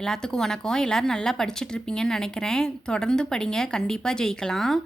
எல்லாத்துக்கும் வணக்கம். எல்லோரும் நல்லா படிச்சுட்டு இருப்பீங்கன்னு நினைக்கிறேன். தொடர்ந்து படிங்க. கண்டிப்பாக ஜெயிக்கலாம்.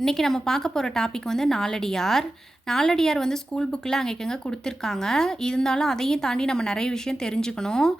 இன்றைக்கி நம்ம பார்க்க போகிற டாபிக் வந்து நாலடியார் நாலடியார் வந்து ஸ்கூல் புக்கில் அங்கே எங்கே கொடுத்துருக்காங்க. இருந்தாலும் அதையும் தாண்டி நம்ம நிறைய விஷயம் தெரிஞ்சுக்கணும்.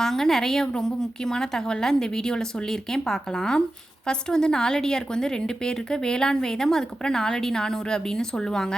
வாங்க நிறைய ரொம்ப முக்கியமான தகவல்லாம் இந்த வீடியோவில் சொல்லியிருக்கேன். பார்க்கலாம். ஃபஸ்ட்டு வந்து நாலடியாருக்கு வந்து ரெண்டு பேர் இருக்குது வேளாண் வேதம் அதுக்கப்புறம் நாலடி நானூறு அப்படின்னு சொல்லுவாங்க.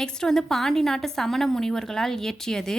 நெக்ஸ்ட் வந்து பாண்டி நாட்டு சமண முனிவர்களால் இயற்றியது.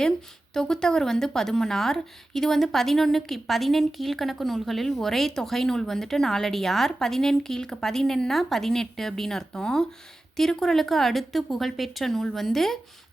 தொகுத்தவர் வந்து பதுமனார் இது வந்து பதினொன்று கி பதினெண் கீழ்கணக்கு நூல்களில் ஒரே தொகை நூல் வந்துட்டு நாலடியார். பதினெண் கீழ்க்கு பதினெண்ணா பதினெட்டு அப்படின்னு அர்த்தம். திருக்குறளுக்கு அடுத்து புகழ்பெற்ற நூல் வந்து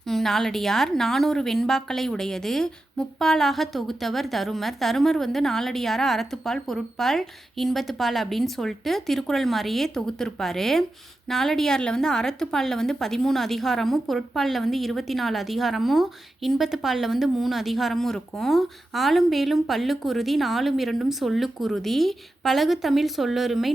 நாலடியார் நானூறு வெண்பாக்களை உடையது. முப்பாலாக தொகுத்தவர் தருமர். தருமர் வந்து நாலடியாரை அறத்துப்பால் பொருட்பால் இன்பத்துப்பால் அப்படின்னு சொல்லிட்டு திருக்குறள் மாதிரியே தொகுத்திருப்பார். நாலடியாரில் வந்து அறத்துப்பாலில் வந்து பதிமூணு அதிகாரமும் பொருட்பாலில் வந்து இருபத்தி நாலு அதிகாரமும் இன்பத்துப்பாலில் வந்து மூணு அதிகாரமும் இருக்கும். ஆளும் வேலும் பல்லுக்குருதி நாலும் இரண்டும் சொல்லுக்குருதி பழகு தமிழ் சொல்லொருமை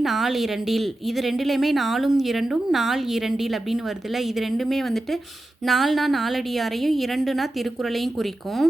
நாலு இரண்டில். இது ரெண்டுலேயுமே நாலும் இரண்டும் நாள் இரண்டில் அப்படின்னு வருதுல்ல. இது ரெண்டுமே வந்துட்டு நாலுனா நாலடியாரையும் இரண்டுனா திருக்குறளையும் குறிக்கும்.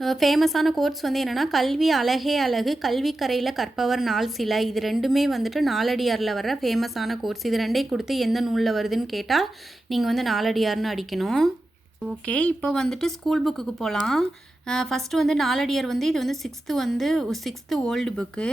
ஃபேமஸான கோர்ஸ் வந்து என்னென்னா கல்வி அழகே அழகு கல்வி கரையில் கற்பவர் நாள் சில. இது ரெண்டுமே வந்துட்டு நாலடியாரில் வர்ற ஃபேமஸான கோர்ஸ் இது ரெண்டையும் கொடுத்து எந்த நூலில் வருதுன்னு கேட்டால் நீங்கள் வந்து நாலடியார்னு அடிக்கணும். ஓகே இப்போ வந்துட்டு ஸ்கூல் புக்குக்கு போகலாம் ஃபஸ்ட்டு வந்து நாலடியார் வந்து இது வந்து சிக்ஸ்த்து வந்து சிக்ஸ்த்து ஓல்டு புக்கு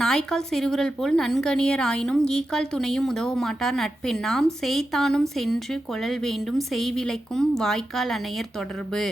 நாய்க்கால் சிறுகுரல் போல் நன்கணியர் ஆயினும் ஈக்கால் துணையும் உதவ மாட்டார் நட்பெண்ணாம் செய்தானும் சென்று கொழல் வேண்டும் செய்விலைக்கும் வாய்க்கால் அணையர் தொடர்பு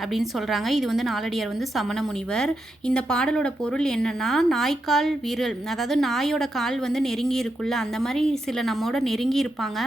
அப்படின்னு சொல்கிறாங்க இது வந்து நாலடியார் வந்து சமண முனிவர். இந்த பாடலோட பொருள் என்னென்னா நாய்க்கால் விரல் அதாவது நாயோட கால் வந்து நெருங்கி இருக்குல்ல அந்த மாதிரி சில நம்மோட நெருங்கி இருப்பாங்க.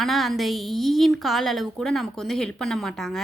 ஆனால் அந்த ஈயின் கால் அளவு கூட நமக்கு வந்து ஹெல்ப் பண்ண மாட்டாங்க.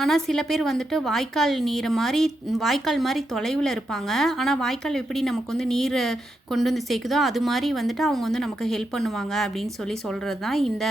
ஆனால் சில பேர் வந்துட்டு வாய்க்கால் நீரை மாதிரி வாய்க்கால் மாதிரி தொலைவில் இருப்பாங்க. ஆனால் வாய்க்கால் எப்படி நமக்கு வந்து நீரை கொண்டு வந்து சேர்க்குதோ அது மாதிரி வந்துட்டு அவங்க வந்து நமக்கு ஹெல்ப் பண்ணுவாங்க அப்படின்னு சொல்லி சொல்கிறது தான் இந்த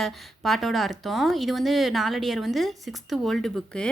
பாட்டோட அர்த்தம். இது வந்து நாலடியார் வந்து சிக்ஸ்த்து ஓல்டு புக்கு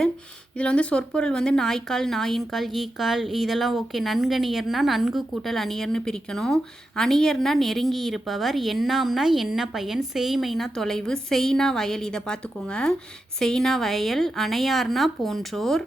இதில் வந்து சொற்பொருள் வந்து நாய்க்கால் நாயின்கால் ஈக்கால் இதெல்லாம் ஓகே நன்கணியர்னா நன்கு கூட்டல் அணியர்னு பிரிக்கணும். அணியர்னா நெருங்கி இருப்பவர் எண்ணாம்னா என்ன பையன் செய்மைனா தொலைவு செய்னா வயல் இதை பார்த்துக்கோங்க. செய்னா வயல் அணையார்னா போன்றோர்.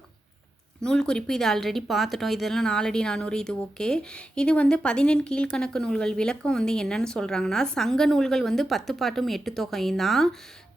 நூல் குறிப்பு இது ஆல்ரெடி பார்த்துட்டோம். இதெல்லாம் நாலடி நானூறு இது ஓகே இது வந்து பதினெண் கீழ்கணக்கு நூல்கள். விளக்கம் வந்து என்னென்னு சொல்கிறாங்கன்னா சங்க நூல்கள் வந்து பத்து பாட்டும் எட்டு தொகையும் தான்.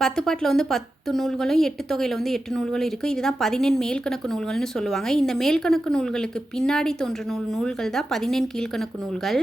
பத்து பாட்டில் வந்து பத்து நூல்களும் எட்டு தொகையில் வந்து எட்டு நூல்களும் இருக்குது இதுதான் பதினெண் மேல்கணக்கு நூல்கள்னு சொல்லுவாங்க. இந்த மேல்கணக்கு நூல்களுக்கு பின்னாடி தோன்ற நூல் நூல்கள் தான் பதினெண் கீழ்கணக்கு நூல்கள்.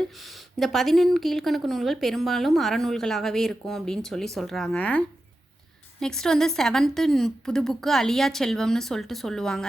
இந்த பதினெண் கீழ்கணக்கு நூல்கள் பெரும்பாலும் அறநூல்களாகவே இருக்கும் அப்படின்னு சொல்லி சொல்கிறாங்க நெக்ஸ்ட் வந்து செவன்த்து புது புக்கு அழியா செல்வம்னு சொல்லிட்டு சொல்லுவாங்க.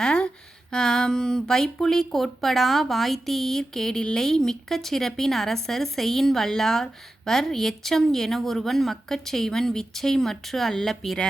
வைப்புலி கோட்படா வாய்த்தீர் கேடில்லை மிக்க சிறப்பின் அரசர் செய்யின் வல்லார் எச்சம் என ஒருவன் மக்கச் செய்வன் விச்சை மற்று அல்ல பிற.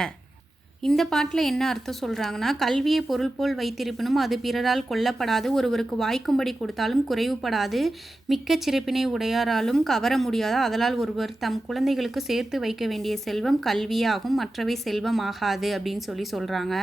இந்த பாட்டில் என்ன அர்த்தம் சொல்கிறாங்கன்னா கல்வியை பொருள் போல் வைத்திருப்பினும் அது பிறரால் கொல்லப்படாது ஒருவருக்கு வாய்க்கும்படி கொடுத்தாலும் குறைவுபடாது மிக்க சிறப்பினை உடையாராலும் கவர முடியாத அதனால் ஒருவர் தம் குழந்தைகளுக்கு சேர்த்து வைக்க வேண்டிய செல்வம் கல்வியாகும் மற்றவை செல்வம் ஆகாது அப்படின்னு சொல்லி சொல்கிறாங்க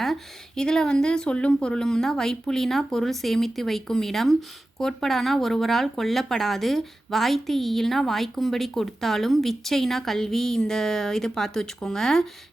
இதில் வந்து சொல்லும் பொருளும்னா வைப்புலினா பொருள் சேமித்து வைக்கும் இடம் கோட்படானா ஒருவரால் கொல்லப்படாது வாய்த்து ஈயில்னா வாய்க்கும்படி கொடுத்தாலும் விச்சைனா கல்வி இந்த இதை பார்த்து வச்சுக்கோங்க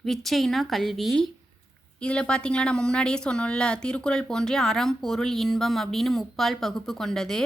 விச்சைனா கல்வி இதில் பார்த்தீங்களா நம்ம முன்னாடியே சொன்னோம்ல திருக்குறள் போன்றே அறம் பொருள் இன்பம் அப்படின்னு முப்பால் பகுப்பு கொண்டது.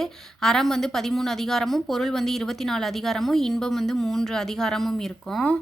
அறம் வந்து பதிமூணு அதிகாரமும் பொருள் வந்து இருபத்தி நாலு அதிகாரமும் இன்பம் வந்து மூன்று அதிகாரமும் இருக்கும்.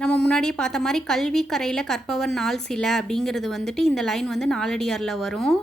நம்ம முன்னாடியே பார்த்த மாதிரி கல்வி கரையில் கற்பவர் நாள் சில அப்படிங்கிறது வந்துட்டு இந்த லைன் வந்து நாலடியாரில் வரும்.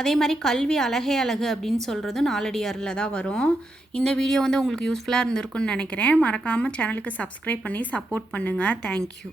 அதே மாதிரி கல்வி அழகே அழகு அப்படின்னு சொல்கிறது நாலடியாரில் தான் வரும். இந்த வீடியோ வந்து உங்களுக்கு யூஸ்ஃபுல்லாக இருந்திருக்குன்னு நினைக்கிறேன். மறக்காமல் சேனலுக்கு சப்ஸ்கிரைப் பண்ணி சப்போர்ட் பண்ணுங்கள் தேங்க்யூ